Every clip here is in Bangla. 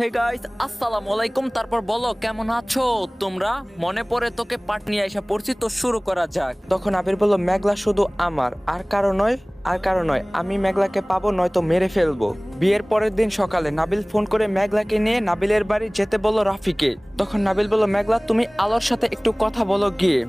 হে গাইস আসসালামু আলাইকুম তারপর বলো, কেমন আছো? তোমরা? মনে পড়ে তোকে পাট নিয়ে এসে পড়ছি, তো শুরু করা যাক। তখন আবির বলল, মেঘলা শুধু আমার, আর কারও নয়, আর কারও নয়। আমি মেঘলাকে পাবো, নয়তো মেরে ফেলব। বিয়ের পরের দিন সকালে নাবিল ফোন করে মেঘলাকে নিয়ে নাবিলের বাড়ি যেতে বলল রাফিকে। তখন নাবিল বলল, মেঘলা, তুমি আলোর সাথে একটু কথা বলো গিয়ে।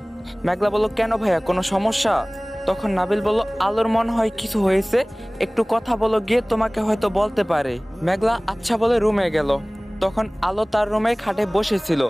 মেঘলা বলল, কেন ভাইয়া, কোনো সমস্যা? তখন নাবিল বলল, আলোর মনে হয় কিছু হয়েছে, একটু কথা বলো, গিয়ে তোমাকে হয়তো বলতে পারে। মেঘলা আচ্ছা বলে রুমে গেল। তখন আলো তার রুমে খাটে বসেছিল।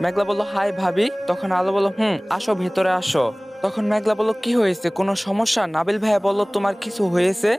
মেঘলা বলল, হাই ভাবি। তখন আলো বলল, হুম, আসো, ভেতরে আসো। তখন মেঘলা বলল, কি হয়েছে? কোনো সমস্যা? নাবিল ভাইয়া বলল, তোমার কিছু হয়েছে?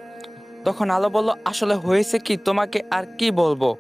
তখন আলো বলল, আসলে হয়েছে কি? তোমাকে আর কি বলব?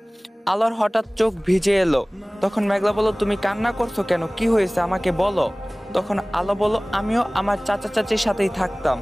আলোর হঠাৎ চোখ ভিজে এলো। তখন মেঘলা বলল, তুমি কান্না করছ কেন? কি হয়েছে? আমাকে বলো। তখন আলো বলল, আমিও আমার চাচা চাচির সাথেই থাকতাম।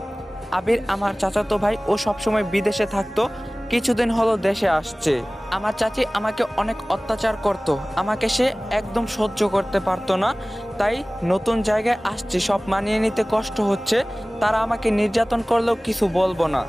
আবির আমার চাচাতো ভাই, ও সবসময় বিদেশে থাকতো। কিছুদিন হলো দেশে আসছে। আমার চাচি আমাকে অনেক অত্যাচার করত। আমাকে সে একদম সহ্য করতে পারতো না। তাই নতুন জায়গায় আসছি। সব মানিয়ে নিতে কষ্ট হচ্ছে। তারা আমাকে নির্যাতন করলেও কিছু বলব না।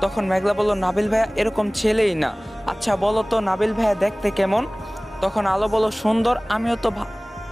তখন মেঘলা বলল, নাবিল ভাইয়া, এরকম ছেলেই না। আচ্ছা বলো তো, নাবিল ভাইয়া দেখতে কেমন? তখন আলো বলো সুন্দর, আমিও তো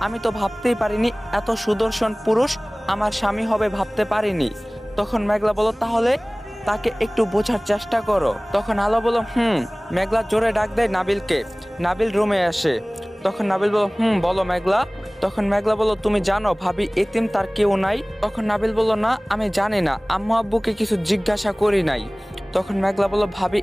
আমি তো ভাবতেই পারিনি, এত সুদর্শন পুরুষ, আমার স্বামী হবে ভাবতে পারিনি। তখন মেঘলা বলো তাহলে তাকে একটু বোঝার চেষ্টা করো। তখন আলো বলো হুম। মেঘলা জোরে ডাক দেয় নাবিলকে। নাবিল রুমে আসে। তখন নাবিল বলো হুম, বলো মেঘলা। তখন মেঘলা বলো তুমি জানো, ভাবি, এতিম তার কেউ নাই? তখন নাবিল বলল, না, আমি জানি না। আম্মু আব্বুকে কিছু জিজ্ঞাসা করি নাই। তখন মেঘলা বলল, ভাবি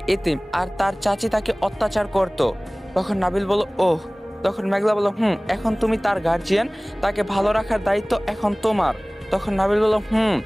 এতিম। আর তার চাচি তাকে অত্যাচার করত। তখন নাবিল বলল, ওহ। তখন মেঘলা বলল, হুম, এখন তুমি তার গার্জিয়ান তাকে ভালো রাখার দায়িত্ব এখন তোমার। তখন নাবিল বলল, হুম।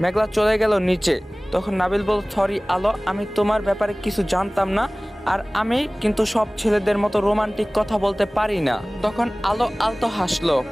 মেঘলা চলে গেল নিচে। তখন নাবিল বলল, সরি আলো, আমি তোমার ব্যাপারে কিছু জানতাম না, আর আমি কিন্তু সব ছেলেদের মতো রোমান্টিক কথা বলতে পারি না। তখন আলো আলতো হাসলো।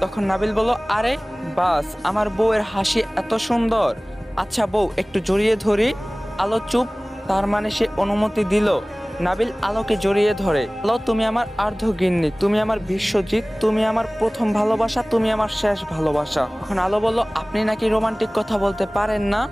তখন নাবিল বলল, আরে বাস, আমার বউয়ের হাসি এত সুন্দর। আচ্ছা বউ, একটু জড়িয়ে ধরি। আলো চুপ, তার মানে সে অনুমতি দিল। নাবিল আলোকে জড়িয়ে ধরে, আলো, তুমি আমার আর্ধ গিন্নি, তুমি আমার বিশ্বজিৎ, তুমি আমার প্রথম ভালোবাসা, তুমি আমার শেষ ভালোবাসা। তখন আলো বলল, আপনি নাকি রোমান্টিক কথা বলতে পারেন না?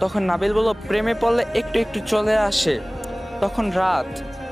তখন নাবিল বলল, প্রেমে পড়লে একটু একটু চলে আসে। তখন রাত,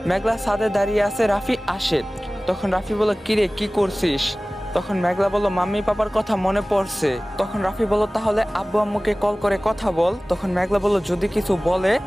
মেঘলা ছাদে দাঁড়িয়ে আছে রাফি আসে। তখন রাফি বলল, কিরে, কি করছিস? তখন মেঘলা বলল, মাম্মি পাপার কথা মনে পড়ছে। তখন রাফি বলল, তাহলে আব্বু আম্মুকে কল করে কথা বল। তখন মেঘলা বলল, যদি কিছু বলে?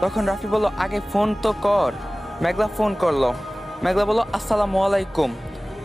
তখন রাফি বলল, আগে ফোন তো কর। মেঘলা ফোন করল। মেঘলা বলল, আসসালামু আলাইকুম।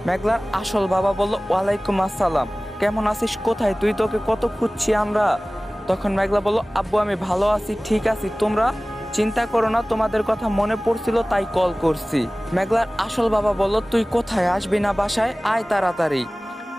মেঘলার আসল বাবা বলল, ওয়ালাইকুম আসসালাম। কেমন আছিস? কোথায়? তুই তোকে কত খুঁজছি আমরা? তখন মেঘলা বলল, আব্বু, আমি ভালো আছি, ঠিক আছি। তোমরা? চিন্তা করো না, তোমাদের কথা মনে পড়ছিল, তাই কল করছি। মেঘলার আসল বাবা বলল, তুই কোথায়? আসবি না বাসায়? আয় তাড়াতাড়ি।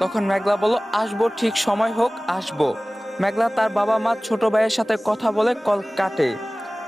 তখন মেঘলা বলল, আসব, ঠিক সময় হোক, আসব। মেঘলা তার বাবা মা ছোট ভাইয়ের সাথে কথা বলে কল কাটে।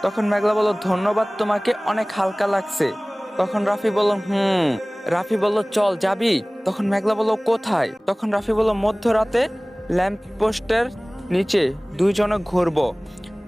তখন মেঘলা বলল, ধন্যবাদ তোমাকে, অনেক হালকা লাগছে। তখন রাফি বলল, হুম। রাফি বলল, চল, যাবি? তখন মেঘলা বলল, কোথায়? তখন রাফি বলল, মধ্যরাতে ল্যাম্প পোস্টের নিচে দুইজনে ঘুরবো।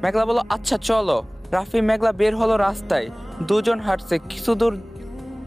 মেঘলা বলল আচ্ছা চলো। রাফি মেঘলা বের হলো রাস্তায়। দুজন হাঁটছে। কিছু দূর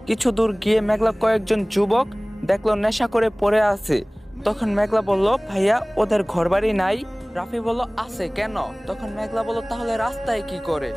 কিছু দূর গিয়ে মেঘলা কয়েকজন যুবক দেখল নেশা করে পড়ে আছে। তখন মেঘলা বলল, ভাইয়া, ওদের ঘরবাড়ি নাই। রাফি বলল, আছে কেন? তখন মেঘলা বলল, তাহলে রাস্তায় কি করে?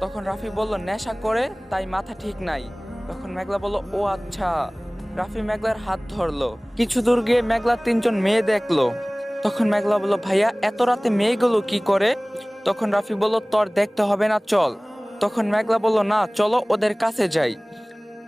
তখন রাফি বলল, নেশা করে, তাই মাথা ঠিক নাই। তখন মেঘলা বলল, ও আচ্ছা। রাফি মেঘলার হাত ধরলো। কিছু দূর গিয়ে মেঘলা তিনজন মেয়ে দেখল। তখন মেঘলা বলল, ভাইয়া, এত রাতে মেয়েগুলো কি করে? তখন রাফি বলল, তোর দেখতে হবে না, চল। তখন মেঘলা বলল, না, চলো ওদের কাছে যাই।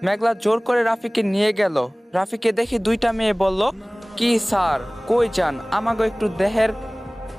মেঘলা জোর করে রাফিকে নিয়ে গেল। রাফিকে দেখে দুইটা মেয়ে বলল, কি স্যার, কই যান? আমাকে একটু দেহের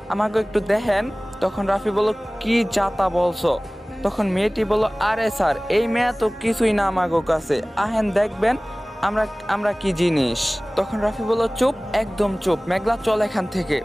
আমাকে একটু দেখেন। তখন রাফি বলল, কি যাতা বলছো? তখন মেয়েটি বলল, আরে স্যার, এই মেয়ে তো কিছুই না আমাগো কাছে। আহেন, দেখবেন আমরা আমরা কি জিনিস? তখন রাফি বলল, চুপ, একদম চুপ। মেঘলা, চল এখান থেকে।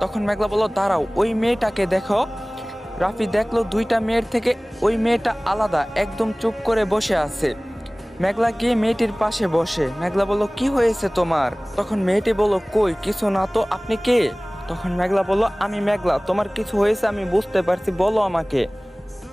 তখন মেঘলা বলল, দাঁড়াও, ওই মেয়েটাকে দেখো। রাফি দেখল দুইটা মেয়ের থেকে ওই মেয়েটা আলাদা, একদম চুপ করে বসে আছে। মেঘলা গিয়ে মেয়েটির পাশে বসে। মেঘলা বলল, কি হয়েছে তোমার? তখন মেয়েটি বলল, কই, কিছু না তো, আপনি কে? তখন মেঘলা বলল, আমি মেঘলা, তোমার কিছু হয়েছে আমি বুঝতে পারছি, বলো আমাকে।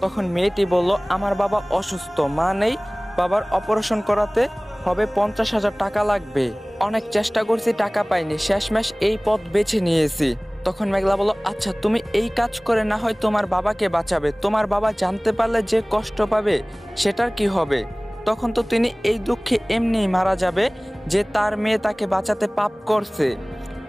তখন মেয়েটি বলল, আমার বাবা অসুস্থ, মা নেই, বাবার অপারেশন করাতে হবে পঞ্চাশ হাজার টাকা লাগবে। অনেক চেষ্টা করছি, টাকা পাইনি, শেষমেশ এই পথ বেছে নিয়েছি। তখন মেঘলা বলল আচ্ছা তুমি এই কাজ করে না হয় তোমার বাবাকে বাঁচাবে। তোমার বাবা জানতে পারলে যে কষ্ট পাবে, সেটার কি হবে? তখন তো তিনি এই দুঃখে এমনিই মারা যাবে যে তার মেয়ে তাকে বাঁচাতে পাপ করছে।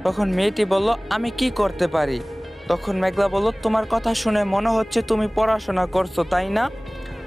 তখন মেয়েটি বলল, আমি কি করতে পারি? তখন মেঘলা বলল, তোমার কথা শুনে মনে হচ্ছে তুমি পড়াশোনা করছ, তাই না?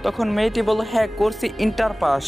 তখন মেয়েটি বলল হ্যাঁ করছি ইন্টার পাস।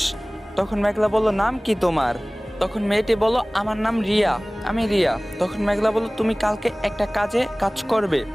তখন মেঘলা বলল, নাম কি তোমার? তখন মেয়েটি বলল, আমার নাম রিয়া, আমি রিয়া। তখন মেঘলা বলল, তুমি কালকে একটা কাজে কাজ করবে।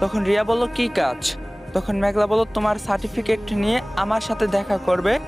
তখন রিয়া বলল, কি কাজ? তখন মেঘলা বলল, তোমার সার্টিফিকেট নিয়ে আমার সাথে দেখা করবে।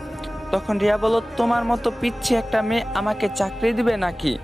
তখন রিয়া বলল, তোমার মতো পিচ্ছি একটা মেয়ে আমাকে চাকরি দিবে নাকি?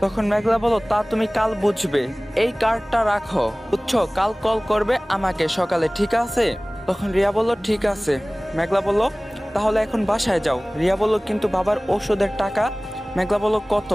তখন মেঘলা বলল, তা তুমি কাল বুঝবে। এই কার্ডটা রাখো, বুঝছ? কাল কল করবে আমাকে সকালে, ঠিক আছে? তখন রিয়া বলল, ঠিক আছে। মেঘলা বলল, তাহলে এখন বাসায় যাও। রিয়া বলল, কিন্তু বাবার ওষুধের টাকা মেঘলা বলল কত?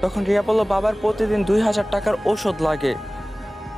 তখন রিয়া বলল বাবার প্রতিদিন দুই হাজার টাকার ওষুধ লাগে।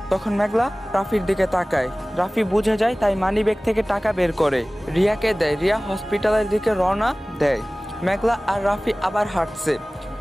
তখন মেঘলা রাফির দিকে তাকায়। রাফি বুঝে যায় তাই মানি ব্যাগ থেকে টাকা বের করে। রিয়াকে দেয়। রিয়া হসপিটালের দিকে রওনা দেয়। মেঘলা আর রাফি আবার হাঁটছে।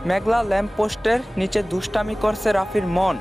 মেঘলা ল্যাম্প পোস্টের নিচে দুষ্টামি করছে রাফির মন,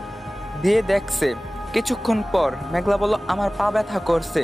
দিয়ে দেখছে। কিছুক্ষণ পর মেঘলা বলল আমার পা ব্যথা করছে।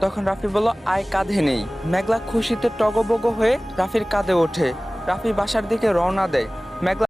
তখন রাফি বলল আয়, কাঁধে নেই। মেঘলা খুশিতে টগবগ হয়ে রাফির কাঁধে ওঠে। রাফি বাসার দিকে রওনা দেয়। মেঘলা